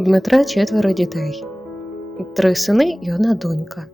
Дмитра четверо дітей, три сини і одна донька.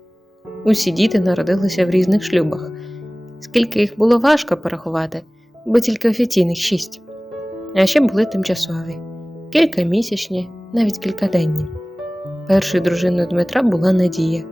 Усі діти народилися в різних шлюбах. Скільки їх було важко порахувати, бо тільки офіційних шість. А ще були тимчасові, кількамісячні, навіть кількаденні. Першою дружиною Дмитра була Надія.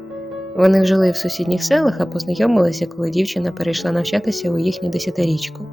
Вони жили в сусідніх селах, а познайомилися, коли дівчина перейшла навчатися у їхню десятирічку.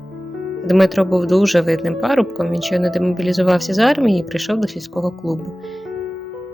Дмитро був дуже видним парубком, він щойно демобілізувався з армії і прийшов до сільського клубу.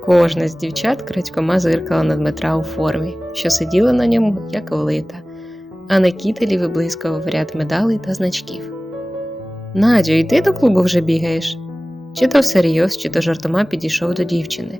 Кожна з дівчат крадькома зиркала на Дмитра у формі, що сиділа на ньому, як влита, а на кітелі виблискував ряд медалей та значків. Надю, і ти до клубу вже бігаєш? Чи то всерйоз, чи то жартома підійшов до дівчини.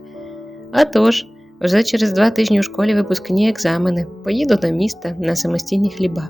А тож, вже через два тижні у школі випускні екзамени, поїду до міста на самостійні хліба.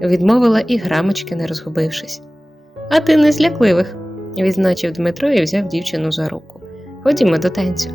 Відмовила і грамочки, не розгубившись. А ти не з лякливих, відзначив Дмитро і взяв дівчину за руку. Ходімо до танцю.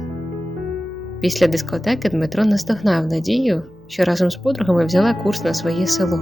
Після дискотеки Дмитро настогнав Надію, що разом з подругами взяла курс на своє село.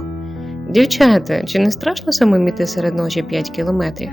Дівчата, чи не страшно самим іти серед ночі 5 кілометрів?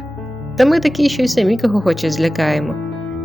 Та ми такі, що й самі кого хоче злякаємо,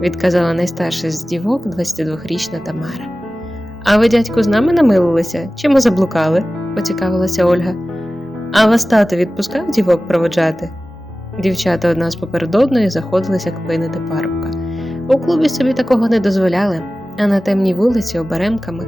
відказала найстарша з дівок, 22-річна Тамара. А ви, дядьку, з нами намилилися? Чи ми заблукали? поцікавилася Ольга. А вас тато відпускав дівок проводжати? Дівчата одна з поперед одної заходилися кпинити парубка. У клубі собі такого не дозволяли, а на темній вулиці оберемками,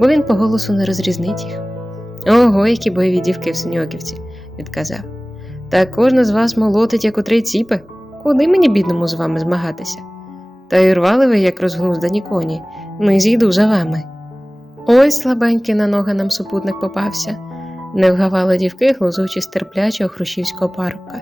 бо він по голосу не розрізнить їх. Ого, які бойові дівки в Синьоківці, відказав. Та кожна з вас молотить, як у три ціпи. Куди мені, бідному, з вами змагатися? Та й рвали ви, як розгнуздані коні, не зійду за вами. Ой, слабенький на ноги нам супутник попався, не вгавали дівки, глузуючи з терплячого хрущівського парубка.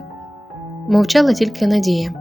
Мовчала тільки Надія.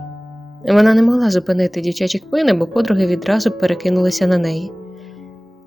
Вона не могла зупинити дівчачі кпини, бо подруги відразу перекинулися на неї.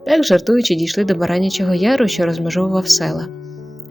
Так, жартуючи, дійшли до Баранячого яру, що розмежовував села.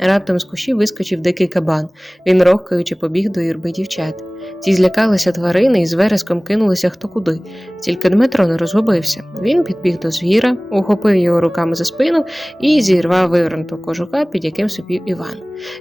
Раптом з кущі вискочив дикий кабан. Він рохкаючи побіг до юрби дівчат. Ті злякалися тварини і з вереском кинулися хто куди. Тільки Дмитро не розгубився. Він підбіг до звіра, ухопив його руками за спину і зірвав вивернутого кожуха, під яким супів Іван.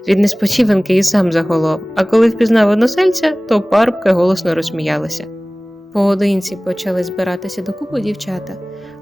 Від несподіванки і сам заголов, а коли впізнав односельця, то парубки голосно розсміялися. Поодинці почали збиратися докупи дівчата.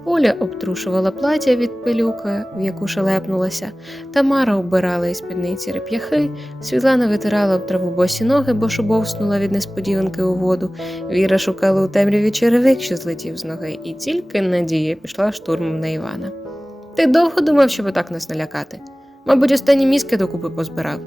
Оля обтрушувала плаття від пилюка, в яку шелепнулася, Тамара оббирала із спідниці реп'яхи, Світлана витирала об траву босі ноги, бо шубовснула від несподіванки у воду. Віра шукала у темряві черевик, що злетів з ноги, і тільки Надія пішла штурмом на Івана. Ти довго думав, щоб так нас налякати? Мабуть, останні мізки докупи позбирав.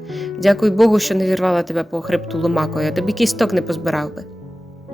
Дякуй Богу, що не вірвала тебе по хребту ломакою, а тобі кісток не позбирав би.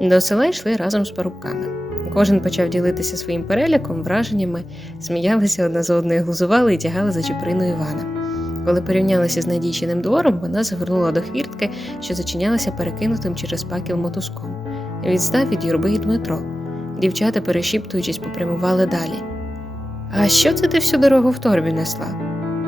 До села йшли разом з парубками. Кожен почав ділитися своїм переляком, враженнями, сміялися одна з одною, глузували і тягали за чуприну Івана. Коли порівнялися з надійчиним двором, вона завернула до хвіртки, що зачинялася перекинутим через паків мотузком. Відстав від юрби і Дмитро. Дівчата, перешіптуючись, попрямували далі. А що це ти всю дорогу в торбі несла?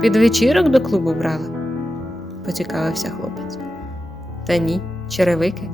Під вечірок до клубу брала? поцікавився хлопець. Та ні, черевики,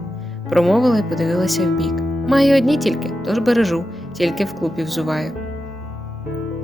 промовила і подивилася вбік. Маю одні тільки, тож бережу, тільки в клубі взуваю.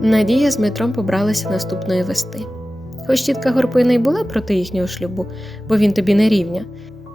Надія з Дмитром побралися наступної вести. Хоч тітка Горпина й була проти їхнього шлюбу, бо він тобі не рівня,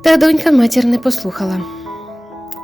та донька матір не послухала.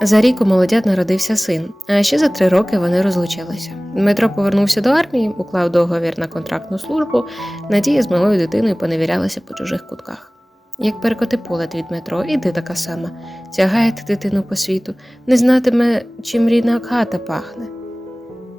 За рік у молодят народився син, а ще за три роки вони розлучилися. Дмитро повернувся до армії, уклав договір на контрактну службу, Надія з малою дитиною поневірялася по чужих кутках. Як перекоти поле твій Дмитро, і ти така сама. Тягає дитину по світу, не знатиме, чим рідна хата пахне.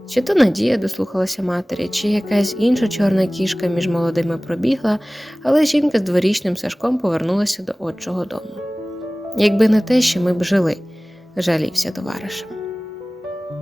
Чи то Надія дослухалася матері, чи якась інша чорна кішка між молодими пробігла, але жінка з дворічним Сашком повернулася до отчого дому. Якби не те, що ми б жили, жалівся товаришем.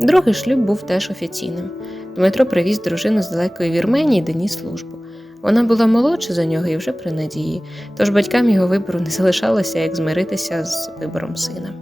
Другий шлюб був теж офіційним. Дмитро привіз дружину з далекої Вірменії, де ніс службу. Вона була молодша за нього і вже при надії, тож батькам його вибору не залишалося, як змиритися з вибором сина.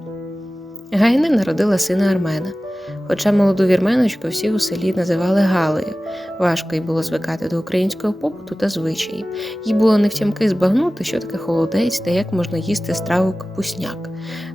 Гайне народила сина Армена. Хоча молоду вірменочку всі у селі називали Галею, важко їй було звикати до українського побуту та звичаїв. Їй було невтямки збагнути, що таке холодець та як можна їсти страву капусняк.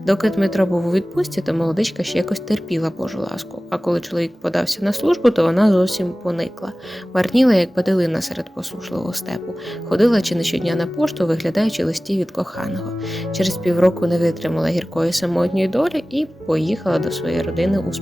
Доки Дмитро був у відпустці, то молодичка ще якось терпіла Божу ласку, а коли чоловік подався на службу, то вона зовсім поникла, варніла, як паделина серед посушливого степу, ходила чи не щодня на пошту, виглядаючи листів від коханого. Через півроку не витримала гіркої самотньої долі і поїхала до своєї родини у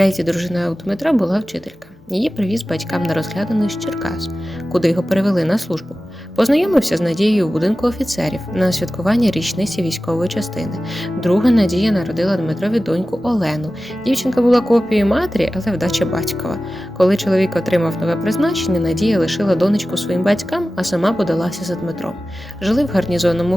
Третя дружина Дмитра була вчителька. Її привіз батькам на розгляданий з Черкас, куди його перевели на службу. Познайомився з Надією у будинку офіцерів на святкування річниці військової частини. Друга Надія народила Дмитрові доньку Олену. Дівчинка була копією матері, але вдача батькова. Коли чоловік отримав нове призначення, Надія лишила донечку своїм батькам, а сама подалася за Дмитром. Жили в гарнізонному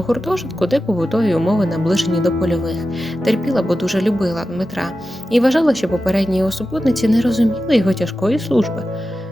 гуртожитку, де побутові умови наближені до польових. Терпіла, бо дуже любила Дмитра і вважала, що попередні його супутниці не розуміли його тяжкої служби.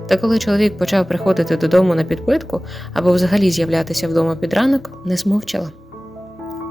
Та коли чоловік почав приходити додому на підпитку або взагалі з'являтися вдома під ранок, не змовчала.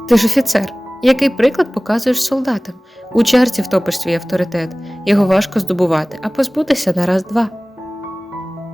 Ти ж офіцер. Який приклад показуєш солдатам? У чарці втопиш свій авторитет, його важко здобувати, а позбутися на раз-два.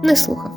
Не слухав.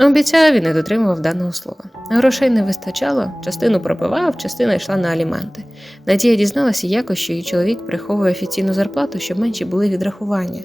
Обіцяв і не дотримував даного слова. Грошей не вистачало, частину пропивав, частина йшла на аліменти. Надія дізналася якось, що її чоловік приховує офіційну зарплату, щоб менші були відрахування.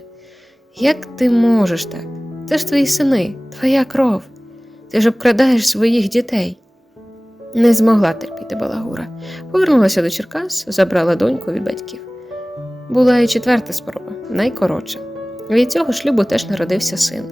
Як ти можеш так? Це ж твої сини, твоя кров. Ти ж обкрадаєш своїх дітей. Не змогла терпіти балагура. Повернулася до Черкас, забрала доньку від батьків. Була і четверта спроба, найкоротша. Від цього шлюбу теж народився син.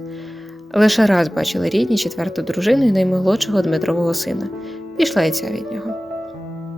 Лише раз бачили рідні четверту дружину і наймолодшого Дмитрового сина. Пішла і ця від нього.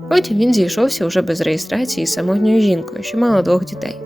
Потім він зійшовся уже без реєстрації з самотньою жінкою, що мала двох дітей.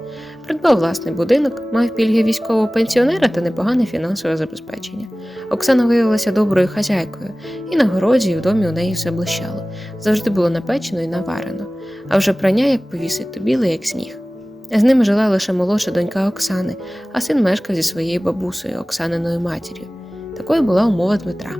Придбав власний будинок, мав пільги військового пенсіонера та непогане фінансове забезпечення. Оксана виявилася доброю хазяйкою, і на городі, і в домі у неї все блищало. Завжди було напечено і наварено, а вже прання, як повісить, то біле, як сніг. З ними жила лише молодша донька Оксани, а син мешкав зі своєю бабусею, Оксаниною матір'ю. Такою була умова Дмитра.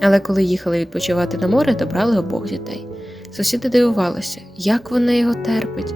Але коли їхали відпочивати на море, то брали обох дітей. Сусіди дивувалися, як вона його терпить.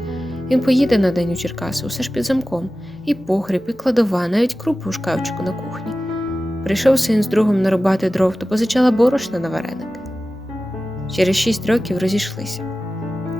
Він поїде на день у Черкаси, усе ж під замком, і погріб, і кладова, навіть крупу у шкафчику на кухні. Прийшов син з другом нарубати дров, то позичала борошна на вареник. Через шість років розійшлися.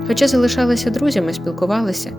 Хоча залишалися друзями, спілкувалися.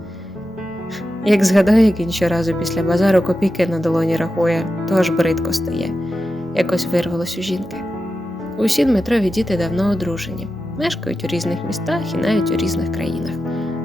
Як згадаю, як він щоразу після базару копійки на долоні рахує, то аж бридко стає, якось вирвалось у жінки. Усі Дмитрові діти давно одружені, мешкають у різних містах і навіть у різних країнах,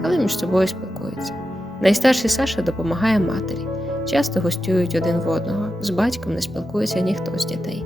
але між собою спілкуються. Найстарший Саша допомагає матері, часто гостюють один в одного, з батьком не спілкується ніхто з дітей.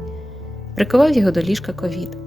Прикував його до ліжка ковід.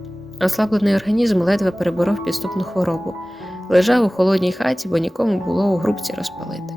Ослаблений організм ледве переборов підступну хворобу, лежав у холодній хаті, бо нікому було у грубці розпалити.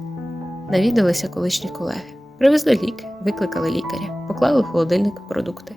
Навідалися колишні колеги. Привезли ліки, викликали лікаря, поклали в холодильник продукти.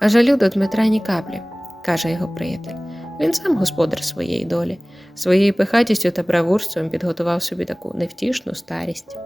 А жалю до Дмитра ні каплі, каже його приятель. Він сам господар своєї долі, своєю пихатістю та бравурством підготував собі таку невтішну старість.